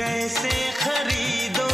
कैसे खरीदो?